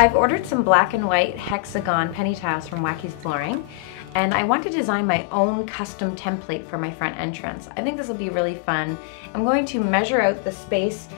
I've ordered some black and white hexagon penny tiles from Wacky's Flooring and I want to design my own custom template for my front entrance. I think this will be really fun. I'm going to measure out the space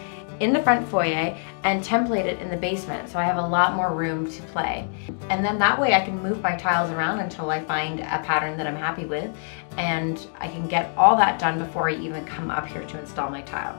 in the front foyer and template it in the basement so I have a lot more room to play. And then that way I can move my tiles around until I find a pattern that I'm happy with and I can get all that done before I even come up here to install my tile.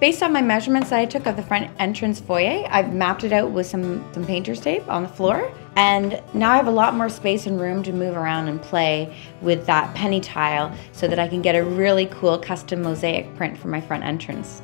Based on my measurements that I took of the front entrance foyer, I've mapped it out with some, some painter's tape on the floor. And now I have a lot more space and room to move around and play with that penny tile so that I can get a really cool custom mosaic print for my front entrance.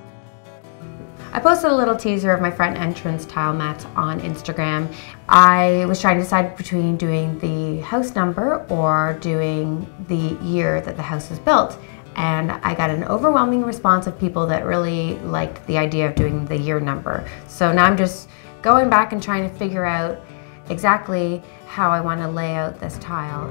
I posted a little teaser of my front entrance tile mats on Instagram. I was trying to decide between doing the house number or doing the year that the house was built and I got an overwhelming response of people that really liked the idea of doing the year number. So now I'm just going back and trying to figure out exactly how I want to lay out this tile.